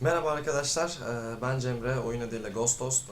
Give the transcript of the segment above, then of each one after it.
Merhaba arkadaşlar, ben Cemre, oyun adıyla Ghost Host.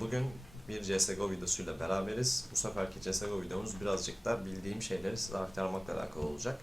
Bugün bir CSGO videosuyla beraberiz. Bu seferki CSGO videomuz birazcık da bildiğim şeyleri size aktarmakla alakalı olacak.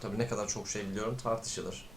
Tabii ne kadar çok şey biliyorum tartışılır.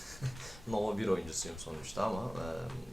Nova 1 oyuncusuyum sonuçta ama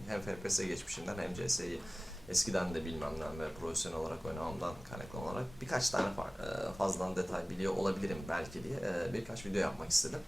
hem FPS geçmişimden hem CS'yi eskiden de bilmemden ve profesyonel olarak oynamamdan kaynaklanarak birkaç tane fa- fazladan detay biliyor olabilirim belki diye birkaç video yapmak istedim.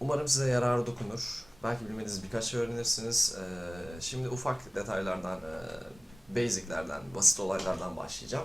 Umarım size yararı dokunur. Belki bilmediğiniz birkaç şey öğrenirsiniz. Ee, şimdi ufak detaylardan, e, basiclerden, basit olaylardan başlayacağım.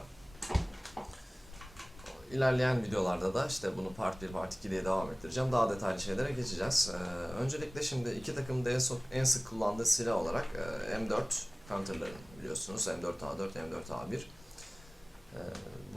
İlerleyen videolarda da işte bunu part 1, part 2 diye devam ettireceğim. Daha detaylı şeylere geçeceğiz. Ee, öncelikle şimdi iki takımda en, çok, en sık kullandığı silah olarak e, M4 counter'ların biliyorsunuz. M4A4, M4A1. Ee,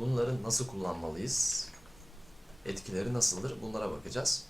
bunları nasıl kullanmalıyız? Etkileri nasıldır? Bunlara bakacağız.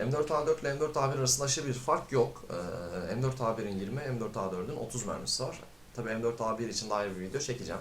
M4A4 ile M4A1 arasında aşırı bir fark yok. Ee, M4A1'in 20, M4A4'ün 30 mermisi var. Tabii M4A1 için daha iyi bir video çekeceğim.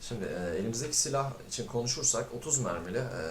Şimdi e, elimizdeki silah için konuşursak 30 mermili e,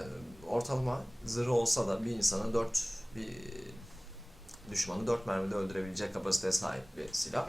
ortalama zırhı olsa da bir insanı 4 bir düşmanı 4 mermide öldürebilecek kapasiteye sahip bir silah.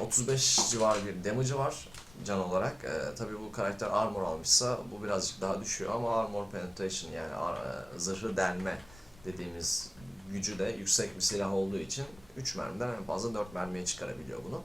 35 civarı bir damage'ı var can olarak. E, tabii bu karakter armor almışsa bu birazcık daha düşüyor ama armor penetration yani ar- e, zırhı delme dediğimiz gücü de yüksek bir silah olduğu için 3 mermiden en fazla 4 mermiye çıkarabiliyor bunu.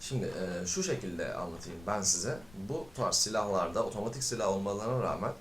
Şimdi e, şu şekilde anlatayım ben size. Bu tarz silahlarda otomatik silah olmalarına rağmen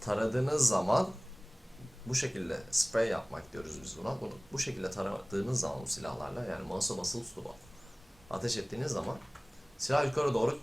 taradığınız zaman bu şekilde spray yapmak diyoruz biz buna. Bunu bu şekilde taradığınız zaman bu silahlarla yani mouse'a basılı tutup ateş ettiğiniz zaman silah yukarı doğru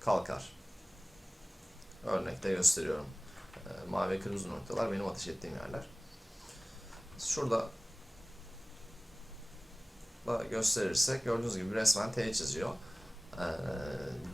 kalkar. Örnekte gösteriyorum. E, mavi ve kırmızı noktalar benim ateş ettiğim yerler. Şurada da gösterirsek gördüğünüz gibi resmen T çiziyor. Ee,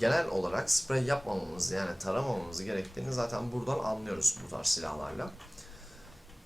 genel olarak sprey yapmamamız yani taramamamız gerektiğini zaten buradan anlıyoruz bu tarz silahlarla.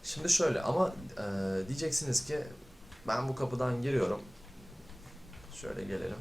Şimdi şöyle ama e, diyeceksiniz ki ben bu kapıdan giriyorum. Şöyle gelelim.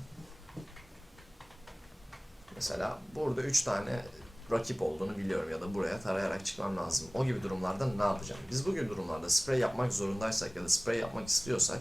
Mesela burada 3 tane rakip olduğunu biliyorum ya da buraya tarayarak çıkmam lazım. O gibi durumlarda ne yapacağım? Biz bu gibi durumlarda sprey yapmak zorundaysak ya da sprey yapmak istiyorsak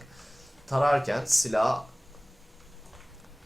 tararken silah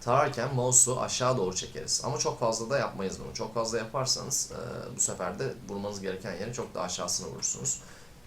tararken mouse'u aşağı doğru çekeriz. Ama çok fazla da yapmayız bunu. Çok fazla yaparsanız e, bu sefer de vurmanız gereken yerin çok daha aşağısına vurursunuz.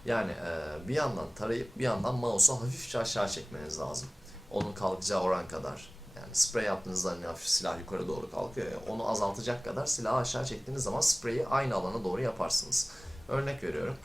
Yani e, bir yandan tarayıp bir yandan mouse'u hafifçe aşağı çekmeniz lazım. Onun kalkacağı oran kadar. Yani sprey yaptığınızda hani hafif silah yukarı doğru kalkıyor ya, onu azaltacak kadar silahı aşağı çektiğiniz zaman spreyi aynı alana doğru yaparsınız. Örnek veriyorum.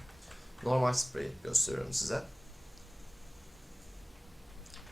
Normal sprey gösteriyorum size.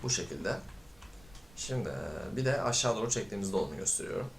Bu şekilde. Şimdi bir de aşağı doğru çektiğimizde onu gösteriyorum.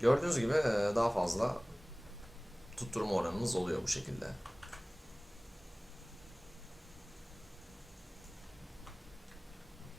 Gördüğünüz gibi e, daha fazla tutturma oranımız oluyor bu şekilde.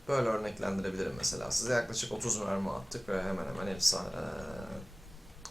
Böyle örneklendirebilirim mesela. Size yaklaşık 30 mermi attık ve hemen hemen hepsi e,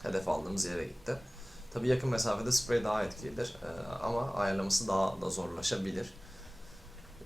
hedef aldığımız yere gitti. Tabii yakın mesafede sprey daha etkilidir e, ama ayarlaması daha da zorlaşabilir.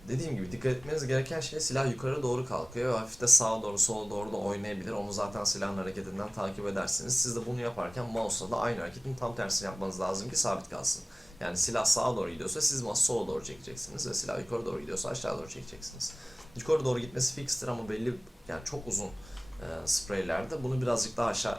Dediğim gibi dikkat etmeniz gereken şey silah yukarı doğru kalkıyor ve hafif de sağa doğru sola doğru da oynayabilir. Onu zaten silahın hareketinden takip edersiniz. Siz de bunu yaparken mouse'la da aynı hareketin tam tersini yapmanız lazım ki sabit kalsın. Yani silah sağa doğru gidiyorsa siz mouse sola doğru çekeceksiniz ve silah yukarı doğru gidiyorsa aşağı doğru çekeceksiniz. Yukarı doğru gitmesi fikstir ama belli yani çok uzun e, spreylerde bunu birazcık daha aşağı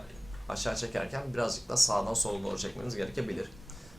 aşağı çekerken birazcık da sağdan sola doğru çekmeniz gerekebilir.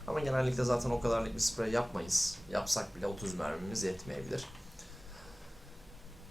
Ama genellikle zaten o kadarlık bir sprey yapmayız. Yapsak bile 30 mermimiz yetmeyebilir.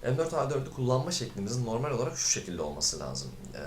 M4A4'ü kullanma şeklimizin normal olarak şu şekilde olması lazım. Ee,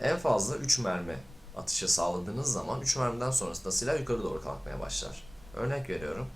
en fazla 3 mermi atışı sağladığınız zaman 3 mermiden sonrasında silah yukarı doğru kalkmaya başlar. Örnek veriyorum.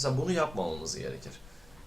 Mesela bunu yapmamamız gerekir.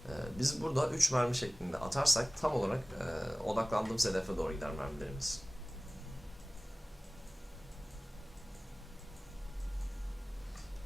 Ee, biz burada 3 mermi şeklinde atarsak tam olarak e, odaklandığımız hedefe doğru gider mermilerimiz.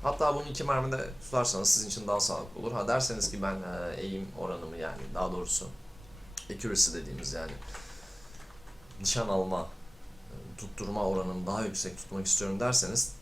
Hatta bunu iki mermide tutarsanız sizin için daha sağlıklı olur. Ha derseniz ki ben e, eğim oranımı yani daha doğrusu accuracy dediğimiz yani nişan alma, e, tutturma oranını daha yüksek tutmak istiyorum derseniz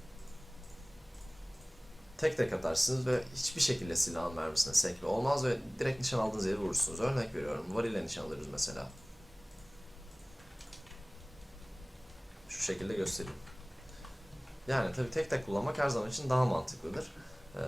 tek tek atarsınız ve hiçbir şekilde silahın mermisine sekme olmaz ve direkt nişan aldığınız yere vurursunuz. Örnek veriyorum. Var ile nişan alırız mesela. şekilde göstereyim. Yani tabii tek tek kullanmak her zaman için daha mantıklıdır. Ee,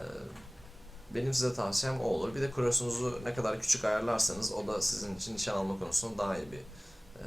benim size tavsiyem o olur. Bir de cross'unuzu ne kadar küçük ayarlarsanız o da sizin için nişan alma konusunda daha iyi bir e,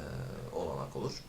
olanak olur.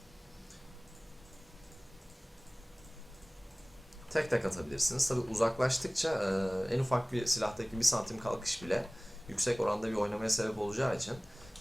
Tek tek atabilirsiniz. Tabi uzaklaştıkça e, en ufak bir silahtaki bir santim kalkış bile yüksek oranda bir oynamaya sebep olacağı için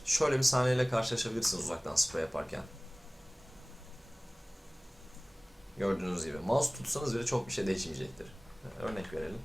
şöyle bir sahneyle karşılaşabilirsiniz uzaktan spray yaparken. Gördüğünüz gibi. Mouse tutsanız bile çok bir şey değişmeyecektir. Örnek verelim.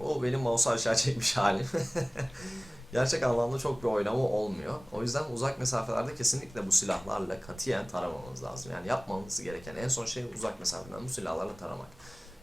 O benim mouse'u aşağı çekmiş halim. Gerçek anlamda çok bir oynama olmuyor. O yüzden uzak mesafelerde kesinlikle bu silahlarla katiyen taramamanız lazım. Yani yapmanız gereken en son şey uzak mesafeden bu silahlarla taramak.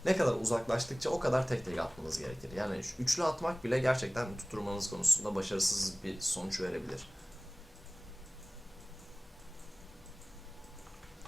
Ne kadar uzaklaştıkça o kadar tek tek atmanız gerekir. Yani üçlü atmak bile gerçekten tutturmanız konusunda başarısız bir sonuç verebilir.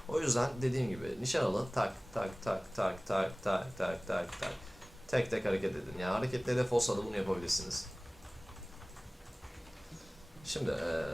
O yüzden dediğim gibi nişan alın tak tak tak tak tak tak tak tak tak tek tek hareket edin. Yani hareketli hedef olsa bunu yapabilirsiniz. Şimdi eee,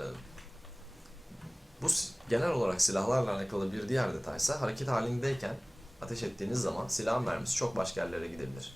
bu genel olarak silahlarla alakalı bir diğer detaysa hareket halindeyken ateş ettiğiniz zaman silahın mermisi çok başka yerlere gidebilir.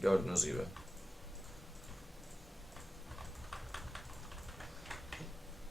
Gördüğünüz gibi.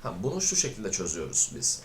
Ha, bunu şu şekilde çözüyoruz biz.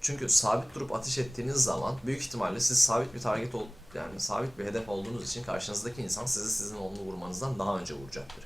Çünkü sabit durup ateş ettiğiniz zaman büyük ihtimalle siz sabit bir target ol yani sabit bir hedef olduğunuz için karşınızdaki insan sizi sizin onu vurmanızdan daha önce vuracaktır.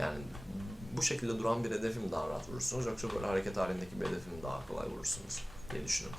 Yani bu şekilde duran bir hedefi mi daha rahat vurursunuz yoksa böyle hareket halindeki bir hedefi daha kolay vurursunuz diye düşünün.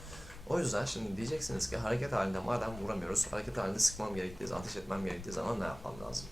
O yüzden şimdi diyeceksiniz ki hareket halinde madem vuramıyoruz, hareket halinde sıkmam gerektiği ateş etmem gerektiği zaman ne yapmam lazım?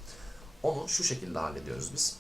Onu şu şekilde hallediyoruz biz.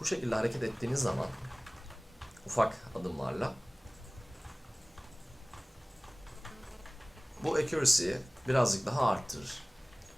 Bu şekilde hareket ettiğiniz zaman ufak adımlarla bu accuracy'yi birazcık daha arttırır.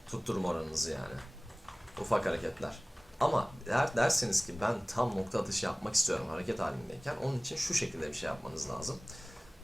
Tutturma oranınızı yani. Ufak hareketler. Ama eğer derseniz ki ben tam nokta atışı yapmak istiyorum hareket halindeyken onun için şu şekilde bir şey yapmanız lazım.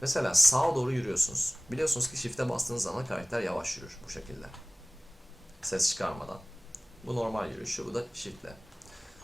Mesela sağa doğru yürüyorsunuz. Biliyorsunuz ki shift'e bastığınız zaman karakter yavaş yürür bu şekilde. Ses çıkarmadan. Bu normal yürüyüşü, bu da shift'le.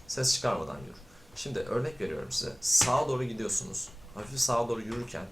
Ses çıkarmadan yürür. Şimdi örnek veriyorum size. Sağa doğru gidiyorsunuz. Hafif sağa doğru yürürken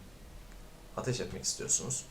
ateş etmek istiyorsunuz.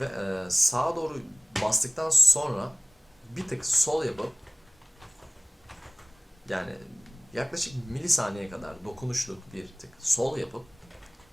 Ve e, sağa doğru bastıktan sonra bir tık sol yapıp yani yaklaşık milisaniye kadar dokunuşlu bir tık sol yapıp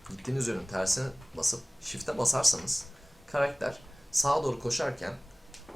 gittiğiniz yönün tersine basıp shift'e basarsanız karakter sağa doğru koşarken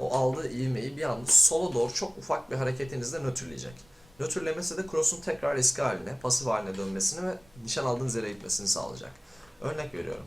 o aldığı ivmeyi bir anda sola doğru çok ufak bir hareketinizle nötrleyecek. Nötrlemesi de cross'un tekrar eski haline, pasif haline dönmesini ve nişan aldığınız yere gitmesini sağlayacak. Örnek veriyorum.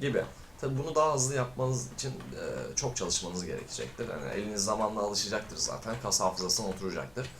Gibi. Tabi bunu daha hızlı yapmanız için e, çok çalışmanız gerekecektir. Yani eliniz zamanla alışacaktır zaten. Kas hafızasına oturacaktır.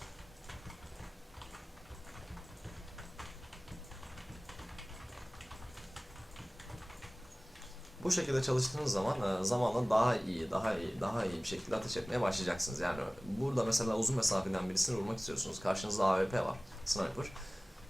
Bu şekilde çalıştığınız zaman e, zamanla daha iyi, daha iyi, daha iyi bir şekilde ateş etmeye başlayacaksınız. Yani burada mesela uzun mesafeden birisini vurmak istiyorsunuz. Karşınızda AWP var, sniper.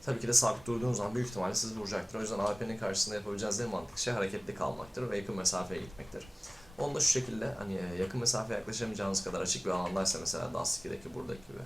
Tabii ki de sabit durduğunuz zaman büyük ihtimalle sizi vuracaktır. O yüzden AWP'nin karşısında yapabileceğiniz en mantıklı şey hareketli kalmaktır ve yakın mesafeye gitmektir. Onu da şu şekilde hani e, yakın mesafeye yaklaşamayacağınız kadar açık bir alandaysa mesela Dust 2'deki buradaki gibi.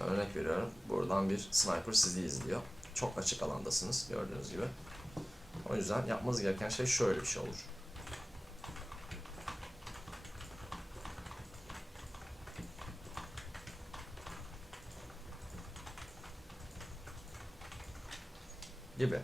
Örnek veriyorum. Buradan bir sniper sizi izliyor. Çok açık alandasınız gördüğünüz gibi. O yüzden yapmanız gereken şey şöyle bir şey olur. Gibi.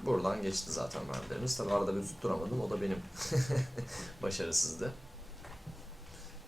Buradan geçti zaten mermilerimiz. Tabi arada bir tutturamadım. O da benim başarısızdı.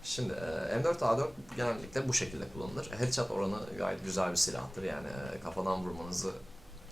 Şimdi e, M4A4 genellikle bu şekilde kullanılır. Headshot oranı gayet güzel bir silahtır. Yani e, kafadan vurmanızı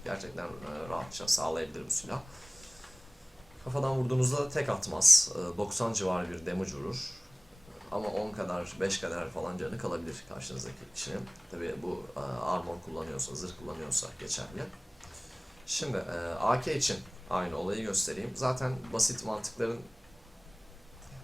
gerçekten e, rahatça sağlayabilir bu silah. Kafadan vurduğunuzda da tek atmaz. E, 90 civarı bir damage vurur. Ama 10 kadar, 5 kadar falan canı kalabilir karşınızdaki kişinin. Tabii bu e, armor kullanıyorsa, zırh kullanıyorsa geçerli. Şimdi e, AK için aynı olayı göstereyim. Zaten basit mantıkların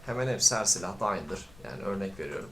hemen hepsi her silahta aynıdır. Yani örnek veriyorum.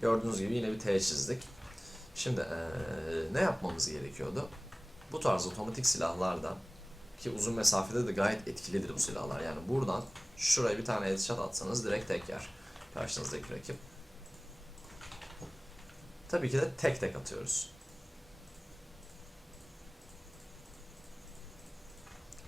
Gördüğünüz gibi yine bir T çizdik. Şimdi eee, ne yapmamız gerekiyordu? Bu tarz otomatik silahlardan ki uzun mesafede de gayet etkilidir bu silahlar. Yani buradan şuraya bir tane headshot atsanız direkt tek yer karşınızdaki rakip. Tabii ki de tek tek atıyoruz.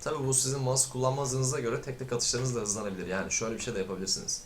Tabii bu sizin mouse kullanma hızınıza göre tek tek atışlarınız da hızlanabilir. Yani şöyle bir şey de yapabilirsiniz.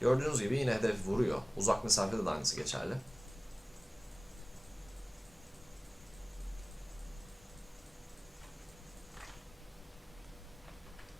Gördüğünüz gibi yine hedef vuruyor. Uzak mesafede de aynısı geçerli.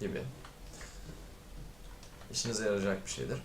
Gibi. İşinize yarayacak bir şeydir.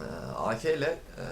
Ee, AK ile e,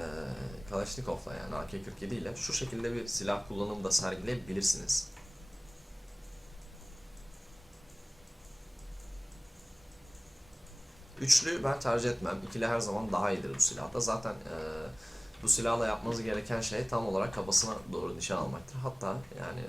Kalashnikov'la yani AK-47 ile şu şekilde bir silah kullanımı da sergileyebilirsiniz. Üçlü ben tercih etmem. İkili her zaman daha iyidir bu silahta. Zaten e, bu silahla yapmanız gereken şey tam olarak kafasına doğru nişan almaktır. Hatta yani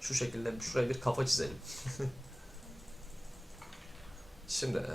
şu şekilde şuraya bir kafa çizelim. Şimdi e,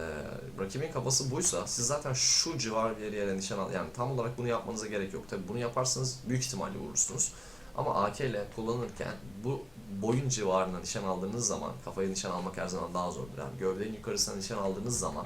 rakibin kafası buysa siz zaten şu civar bir yere nişan al yani tam olarak bunu yapmanıza gerek yok. Tabi bunu yaparsanız büyük ihtimalle vurursunuz. Ama AK ile kullanırken bu boyun civarına nişan aldığınız zaman kafaya nişan almak her zaman daha zordur. Yani gövdenin yukarısına nişan aldığınız zaman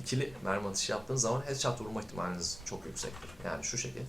ikili mermi atışı yaptığınız zaman headshot vurma ihtimaliniz çok yüksektir. Yani şu şekil.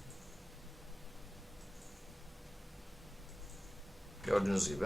Gördüğünüz gibi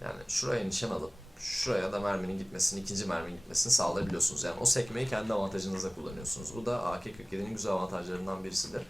yani şuraya nişan alıp şuraya da merminin gitmesini, ikinci merminin gitmesini sağlayabiliyorsunuz. Yani o sekmeyi kendi avantajınıza kullanıyorsunuz. Bu da AK-47'nin güzel avantajlarından birisidir.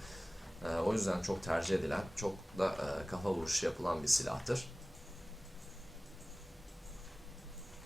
Ee, o yüzden çok tercih edilen, çok da e, kafa vuruşu yapılan bir silahtır.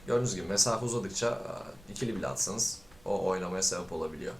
Gördüğünüz gibi mesafe uzadıkça e, ikili bile atsanız o oynamaya sebep olabiliyor.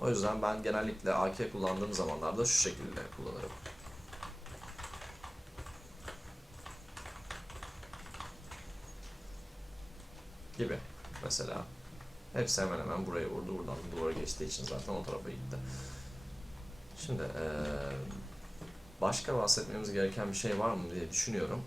O yüzden ben genellikle AK kullandığım zamanlarda şu şekilde kullanırım. Gibi mesela. Hepsi hemen hemen buraya vurdu. Buradan duvara geçtiği için zaten o tarafa gitti. Şimdi eee, başka bahsetmemiz gereken bir şey var mı diye düşünüyorum.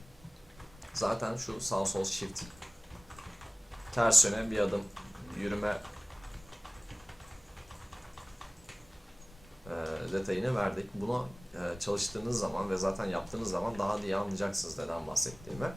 Zaten şu sağ sol shift ters yöne bir adım yürüme eee, detayını verdik. Buna eee, çalıştığınız zaman ve zaten yaptığınız zaman daha iyi anlayacaksınız neden bahsettiğimi.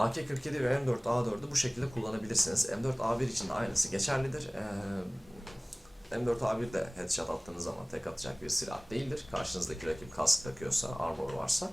AK-47 ve M4A4'ü bu şekilde kullanabilirsiniz. M4A1 için de aynısı geçerlidir. Ee, M4A1 de headshot attığınız zaman tek atacak bir silah değildir. Karşınızdaki rakip kask takıyorsa, armor varsa.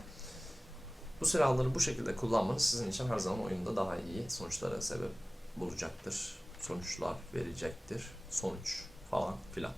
Bu silahları bu şekilde kullanmanız sizin için her zaman oyunda daha iyi sonuçlara sebep bulacaktır. Sonuçlar verecektir. Sonuç falan filan.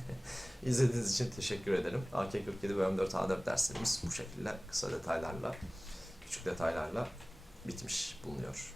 İzlediğiniz için teşekkür ederim. AK-47 ve M4A4 derslerimiz bu şekilde kısa detaylarla, küçük detaylarla bitmiş bulunuyor.